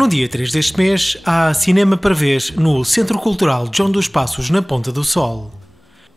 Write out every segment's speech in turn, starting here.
No dia 3 deste mês, há cinema para ver no Centro Cultural João dos Passos, na Ponta do Sol.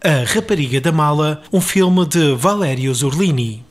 A Rapariga da Mala, um filme de Valério Zurlini.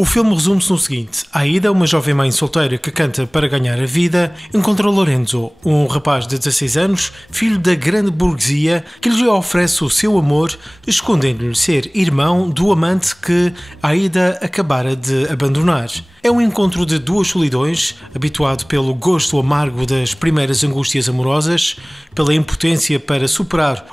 O filme resume-se no seguinte: Aida, uma jovem mãe solteira que canta para ganhar a vida, encontra Lorenzo, um rapaz de 16 anos, filho da grande burguesia, que lhe oferece o seu amor, escondendo-lhe ser irmão do amante que Aida acabara de abandonar. É um encontro de duas solidões, habituado pelo gosto amargo das primeiras angústias amorosas, pela impotência para superar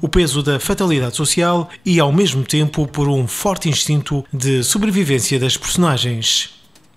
o peso da fatalidade social e, ao mesmo tempo, por um forte instinto de sobrevivência das personagens.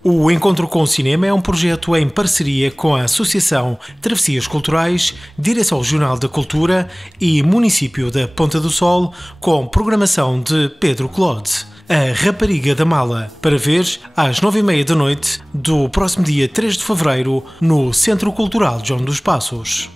O Encontro com o Cinema é um projeto em parceria com a Associação Travessias Culturais, Direção Regional da Cultura e Município da Ponta do Sol, com programação de Pedro Claude. A Rapariga da Mala, para ver às nove e meia da noite do próximo dia 3 de fevereiro no Centro Cultural João dos Passos.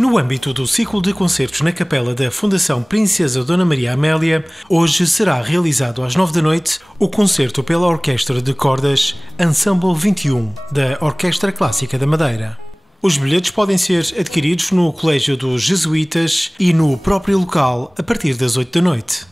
No âmbito do ciclo de concertos na capela da Fundação Princesa Dona Maria Amélia, hoje será realizado às nove da noite o concerto pela Orquestra de Cordas Ensemble 21 da Orquestra Clássica da Madeira. Os bilhetes podem ser adquiridos no Colégio dos Jesuítas e no próprio local a partir das 8 da noite.